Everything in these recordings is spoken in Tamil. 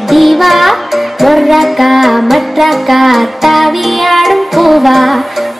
வந்தாச்சே தீவா மொர்ரக்கா மற்றக்கா தாவியாடும் பூவா.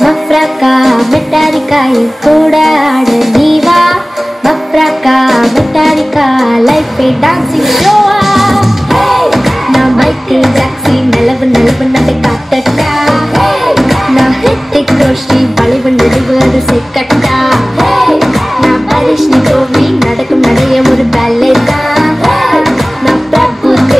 மப்ரக்கா மெட்டாரிக்காய் கூட ஆடு நீவா. மப்ரக்கா மெட்டாரிக்கா லைஃப் டான்சிங் ஷோவா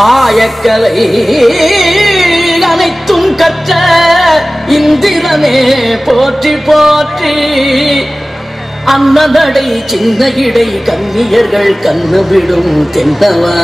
ஆயக்கலை அனைத்தும் கற்ற இந்திரனே போற்றி போற்றி. அன்னதடை சின்ன இடை கன்னியர்கள் கண்ணு விடும் தென்னவா.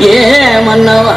ஏ மன்னவா.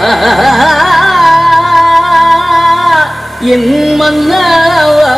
என் மன்னவா.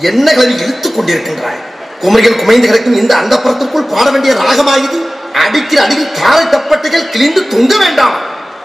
என்ன கல்வி இழுத்துக் கொண்டிருக்கின்றாய் குமரிகள் குமைந்து கிடக்கும் இந்த அந்தப்புறத்திற்குள் பாட வேண்டிய ராகமாயுது அடிக்கிற அடியில் தாரை தப்பட்டைகள் கிழிந்து தொங்க வேண்டாம்.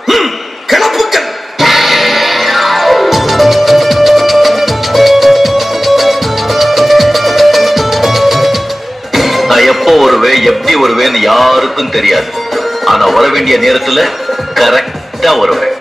ஹம், கிளப்புக்கள் எப்போ வருவேன் எப்படி வருவேன்னு யாருக்கும் தெரியாது. ஆனா வர வேண்டிய நேரத்துல கரெக்டா வருவேன்.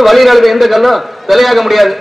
போது வழி நழுவ எந்த கல்லும் சிலையாக முடியாது.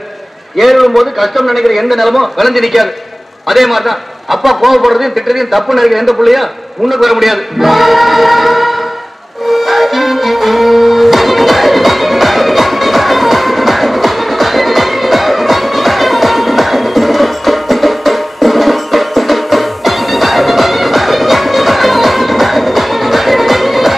ஏறும் போது கஷ்டம் நினைக்கிற எந்த நிலமும் விளைஞ்சு நிக்காது. அதே மாதிரிதான் அப்பா கோவப்படுறதையும் திட்டத்தையும் தப்பு நினைக்கிற எந்த பிள்ளையும் முன்னுக்கு வர முடியாது.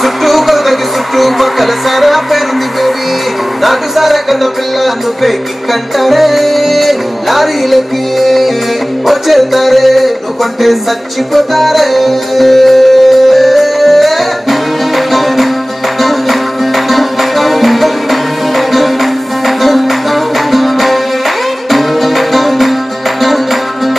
చుట్టూ కొలతకి చుట్టూ పక్కల సారా పేరుంది బేబీ నాకు సారా కన్న పిల్ల నువ్వే కిక్కంటారే లారీలకి వచ్చేతారే నువ్వు కొంటే చచ్చిపోతారే.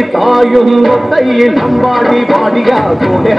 தாயும் ஒத்தையில் அம்பாடி பாடியா கோடே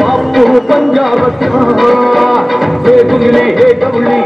பாப்பு பஞ்சாபத்தா. ஹே குகிலே ஹே கவுளி.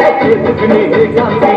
ஹே குகிலே ஹே காந்தி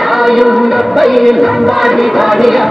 తాయుండపై లంబాడి వాడియా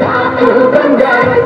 తాయు బంగారు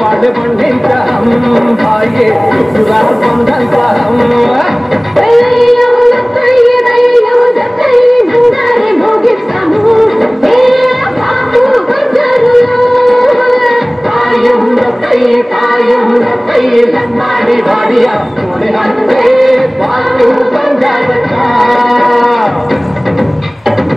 వాడు పండించాం భాగ్య సురాలు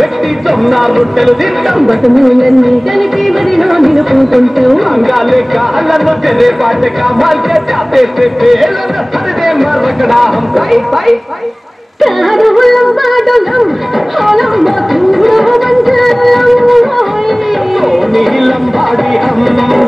పెట్టి జొన్న రొట్టెలు తింటాం. బతుకులన్నీ కలిసి మదిలో నిలుపుకుంటాం అంగాలే కాళ్ళను చెరే పాటక కామాల్కే చాతే పేలను సరిదే మరకడా హం. పై పై పై.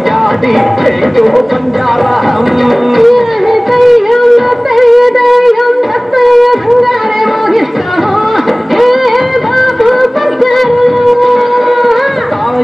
జాడి పంజారా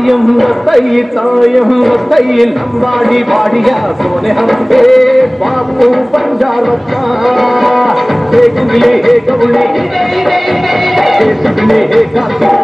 यम बताई तायम बताई लंबाड़ी बाड़िया सोने हम हे बापू पंजाबता हे गुंगली हे गवली हे सगली हे गाती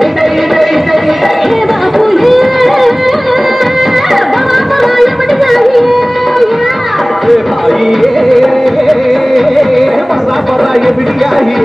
ये बिटिया ही।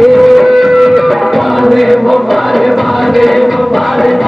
मारे वो मारे मारे वो मारे।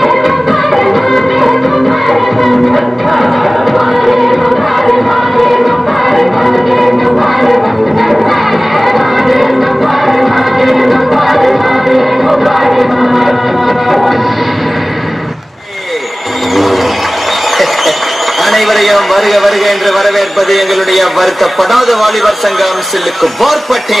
வரவேற்பது எங்களுடைய வருத்தப்படாத வாலிபர் சங்கம் சில்லுக்கு போர்பட்டே.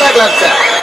டாடா சார்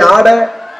ஆட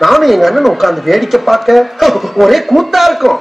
நானும் எங்க அண்ணன் உட்கார்ந்து வேடிக்கை பார்க்க ஒரே கூத்தா இருக்கும்.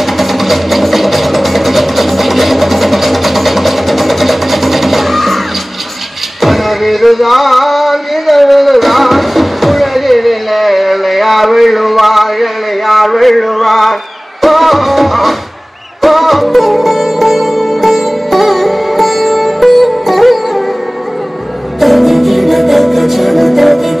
也只能代你